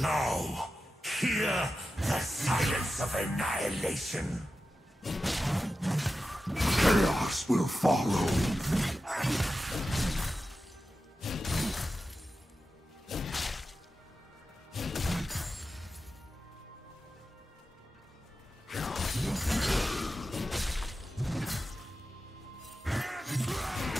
Now, hear the silence of annihilation. Chaos will follow.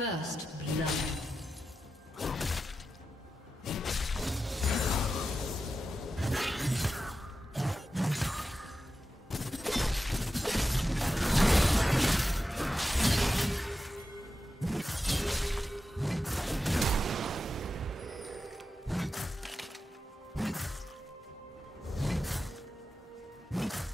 First blood.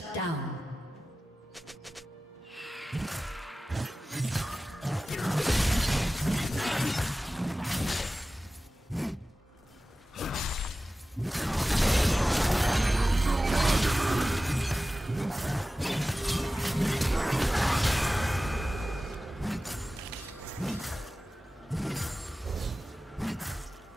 Shut down.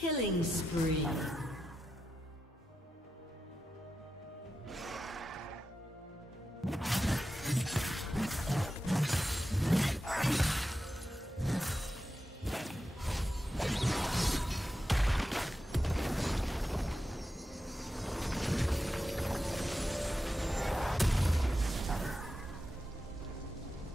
Killing spree.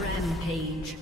Rampage.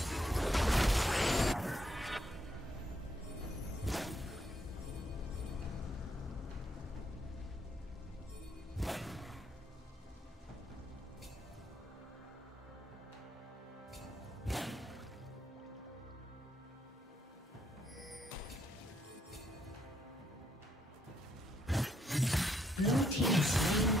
Blue team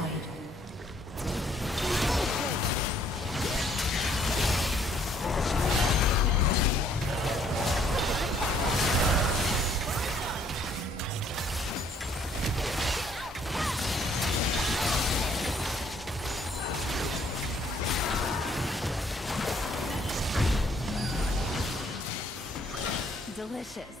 Delicious.